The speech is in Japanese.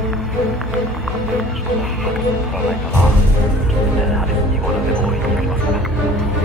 ちょっと先に進まないかな。ちょっとね、あれ、い個だけ、応援に行きますから。